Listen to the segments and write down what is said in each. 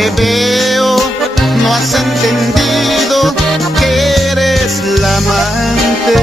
Te veo, no has entendido que eres la amante.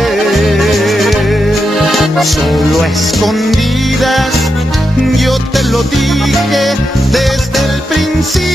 Solo a escondidas, yo te lo dije desde el principio.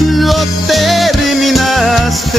Lo terminaste.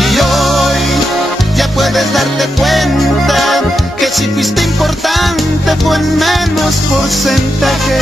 Y hoy ya puedes darte cuenta que si fuiste importante fue en menos porcentaje.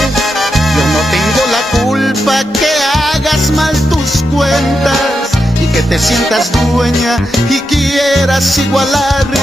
Yo no tengo la culpa que hagas mal tus cuentas y que te sientas dueña y quieras igualarte.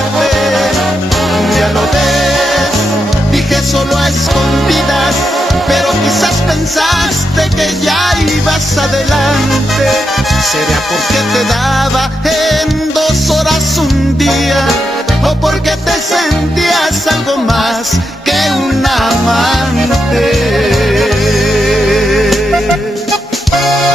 Ya lo ves, que ya ibas adelante. Sería porque te daba en dos horas un día o porque te sentías algo más que un amante.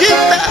Quita,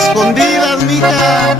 escondidas, mija.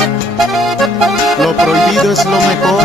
Lo prohibido es lo mejor.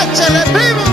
¡Échale, primo!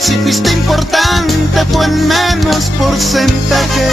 Si fuiste importante fue en menos porcentaje.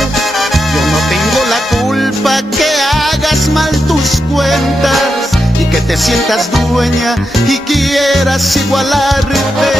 Yo no tengo la culpa que hagas mal tus cuentas y que te sientas dueña y quieras igualarte.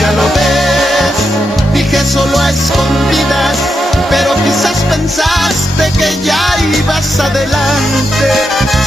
Ya lo ves, dije solo a escondidas, pero quizás pensaste que ya ibas adelante.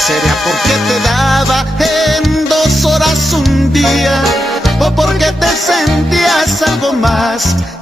Sería porque te daba en dos horas un día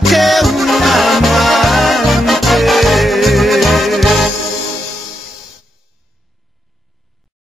que una